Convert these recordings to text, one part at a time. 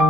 กี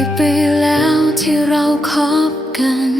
่ปีแล้วที่เราคบกัน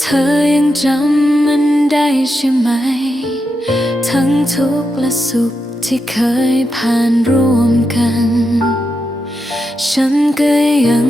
เธอยังจำมันได้ใช่ไหม ทั้งทุกข์และสุขที่เคยผ่านร่วมกัน ฉันก็ยัง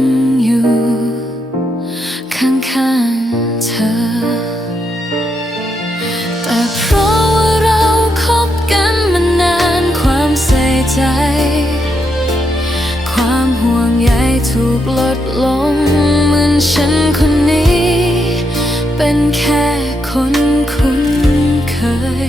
ดลงเหมือนฉันคนนี้ เป็นแค่คนคุ้นเค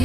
ย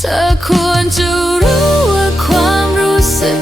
เธอควรจะรู้ว่าความรู้สึก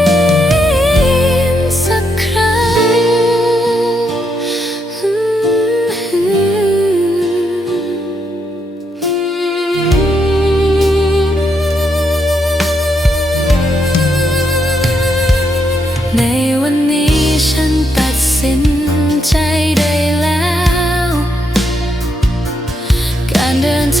London's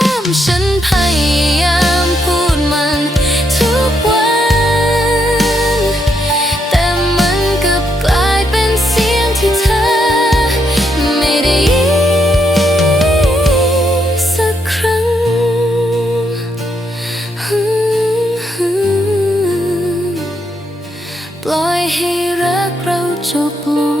ให้รักเราจบลง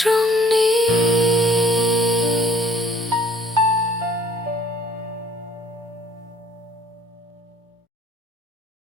ตรง